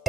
you